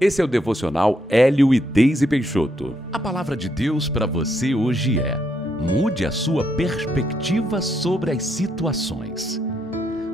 Esse é o devocional Hélio e Deise Peixoto. A palavra de Deus para você hoje é: mude a sua perspectiva sobre as situações.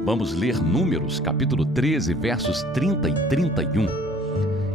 Vamos ler Números, capítulo 13, versos 30 e 31.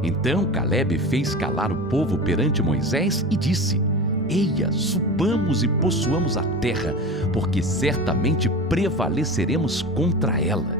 Então Caleb fez calar o povo perante Moisés e disse: Eia, subamos e possuamos a terra, porque certamente prevaleceremos contra ela.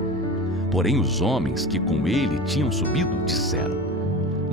Porém, os homens que com ele tinham subido disseram: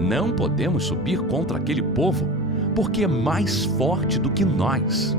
não podemos subir contra aquele povo, porque é mais forte do que nós.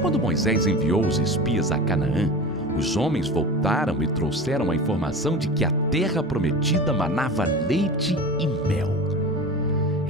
Quando Moisés enviou os espias a Canaã, os homens voltaram e trouxeram a informação de que a terra prometida manava leite e mel.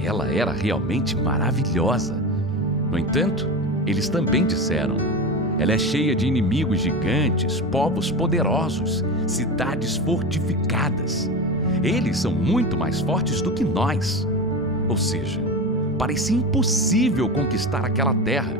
Ela era realmente maravilhosa. No entanto, eles também disseram: ela é cheia de inimigos gigantes, povos poderosos, cidades fortificadas. Eles são muito mais fortes do que nós. Ou seja, parecia impossível conquistar aquela terra.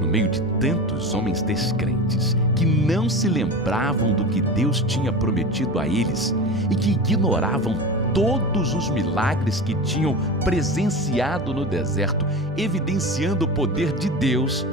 No meio de tantos homens descrentes que não se lembravam do que Deus tinha prometido a eles e que ignoravam todos os milagres que tinham presenciado no deserto, evidenciando o poder de Deus,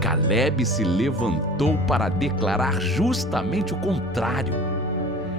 Caleb se levantou para declarar justamente o contrário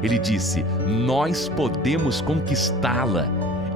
ele disse: Nós podemos conquistá-la.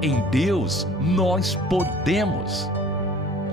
Em Deus, nós podemos.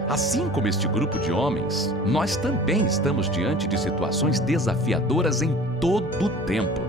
Assim como este grupo de homens, nós também estamos diante de situações desafiadoras em todo o tempo.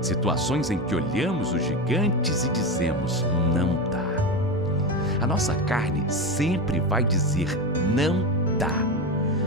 Situações em que olhamos os gigantes e dizemos: não dá. A nossa carne sempre vai dizer: não dá.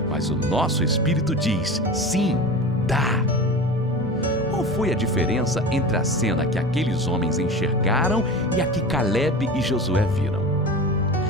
Mas o nosso espírito diz: sim, dá. Qual foi a diferença entre a cena que aqueles homens enxergaram e a que Caleb e Josué viram?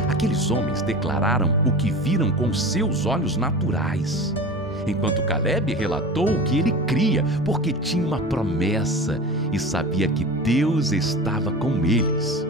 Aqueles homens declararam o que viram com seus olhos naturais, enquanto Caleb relatou o que ele cria, porque tinha uma promessa e sabia que Deus estava com eles.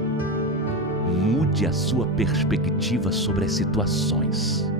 Mude a sua perspectiva sobre as situações.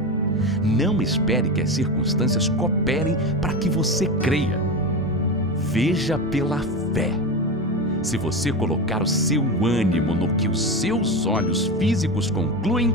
Não espere que as circunstâncias cooperem para que você creia Veja pela fé. Se você colocar o seu ânimo no que os seus olhos físicos concluem,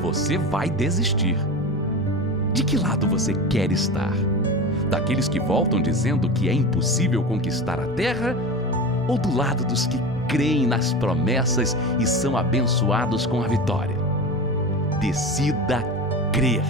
você vai desistir. De que lado você quer estar? Daqueles que voltam dizendo que é impossível conquistar a terra? Ou do lado dos que creem nas promessas e são abençoados com a vitória? Decida crer.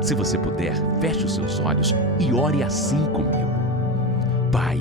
Se você puder, feche os seus olhos e ore assim comigo. Pai,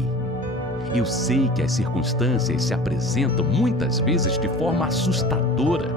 eu sei que as circunstâncias se apresentam muitas vezes de forma assustadora.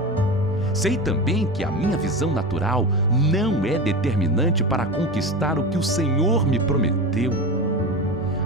Sei também que a minha visão natural não é determinante para conquistar o que o Senhor me prometeu.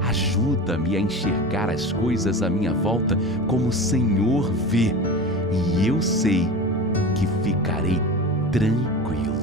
Ajuda-me a enxergar as coisas à minha volta como o Senhor vê, e eu sei que ficarei tranquilo.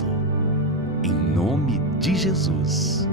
Em nome de Jesus.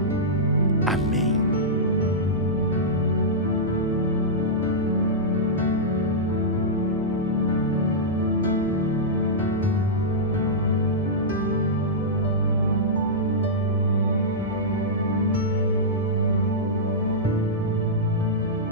Amém.